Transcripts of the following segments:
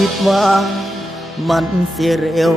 คิดว่ามันเสิเร็ว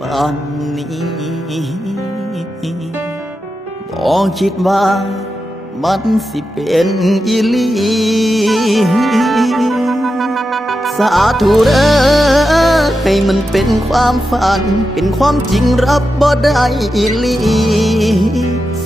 ปานนี้บ่คิดว่ามันสิเป็นอีลีสาธุเด้อให้มันเป็นความฝัน เป็นความจริงรับบ่ได้อีลี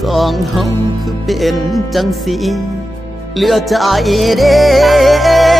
สองเฮาคือเป็นจังสีเหลือใจเด้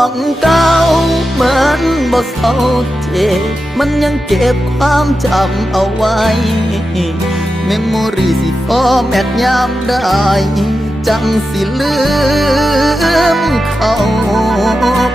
อยู่หมองเก่าเหมือนบ่เศร้าเจ็บมันยังเก็บความจำเอาไว้ เมมโมรีสิฟอแมตยามได้ จังสิลืมเขา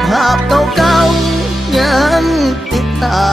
ภาพเก่าๆยังติดตา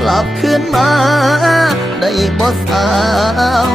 กลับคืนมา ได้บ่สาว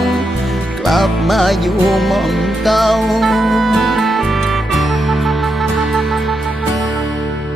กลับมาอยู่มองเก่า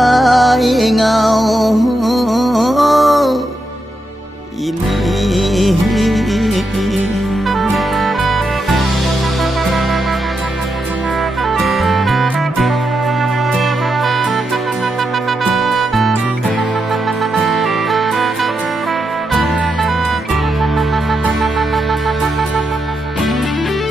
อายเงาอีลี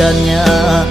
กันยัง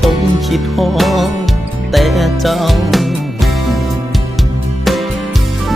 คงคิดฮอดแต่เจ้า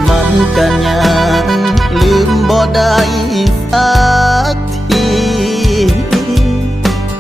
มันกันยังลืมบ่ได้สักที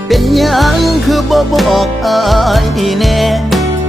เป็นยังคือบ่บอกอายแน่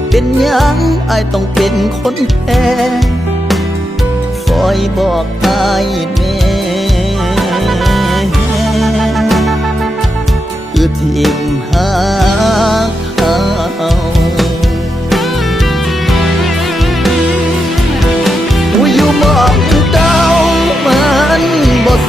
เป็นยังอายต้องเป็นคนแพ้คอยบอกอายแน่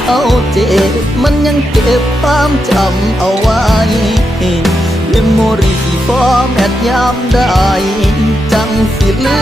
เศร้าเจ็บมันยังเก็บความจำเอาไว้เมมโมรี่ฟอร์แมตยามได้ จังสิลื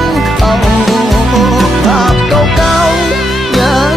มเขาภาพเก่าๆยัง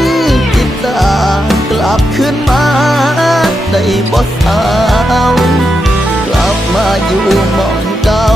ติดตากลับขึ้นมาได้บ่สาว กลับมาอยู่มองเก่า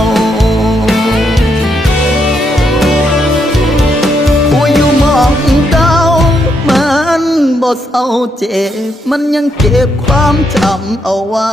เศร้าเจ็บ มันยังเก็บความจำเอาไว้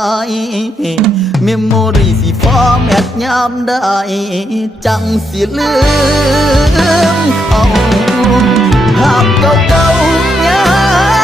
เมมโมรีสิฟอร์แมตยามได้ จังสิลืมเขาภาพเก่าๆยั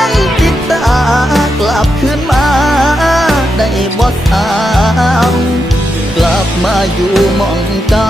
งติดตากลับคืนมา ได้บ่สาว กลับมาอยู่มองเก่า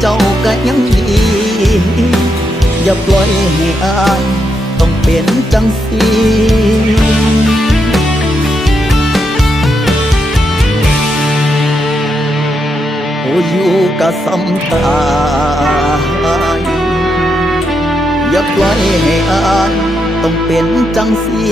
เจ้าก็ยังดี อย่าปล่อยให้อายต้องเป็นจังสีโอ้อยู่กะสำตายอย่าปล่อยให้อายต้องเป็นจังสี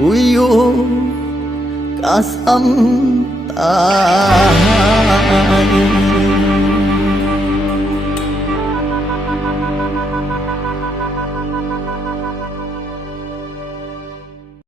อุ้ยอยู่กะซ้ำ ตาย